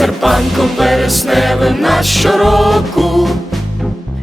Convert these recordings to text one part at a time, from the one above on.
серпанком вересневим на щороку,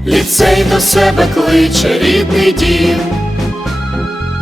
ліцей до себе кличе рідний дім,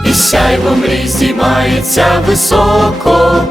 і сяйво мрій здіймається високо,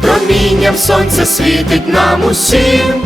промінням сонця світить нам усім,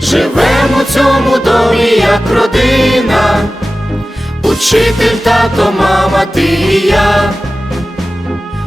живемо цьому домі, як родина, учитель, тато, мама, ти і я.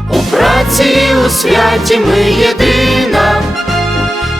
У праці і у святі ми єдина,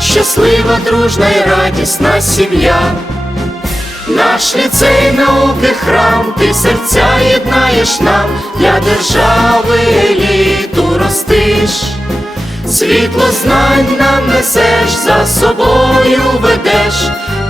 щаслива, дружна і радісна сім'я. Наш ліцей науки храм, ти серця єднаєш нам, для держави еліту ростиш, світло знань нам несеш, за собою ведеш,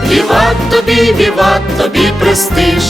віват тобі, віват тобі престиж.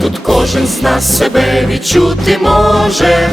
Тут кожен з нас себе відчути може.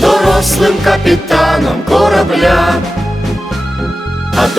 Дорослим капітаном корабля,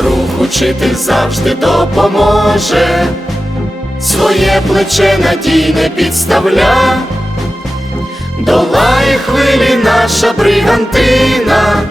друг учитель завжди допоможе, своє плече надійне підставля, долає хвилі наша бригантина,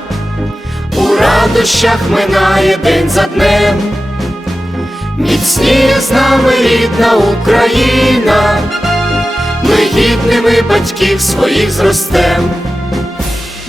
у радощах минає день за днем, міцніє з нами рідна Україна, ми гідними батьків своїх зростем.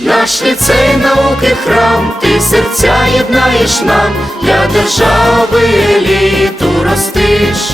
Наш ліцей науки храм, ти серця єднаєш нам, для держави еліту ростиш,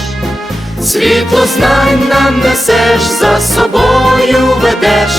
світло знань нам несеш, за собою ведеш,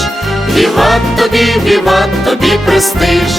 віват тобі, віват тобі престиж.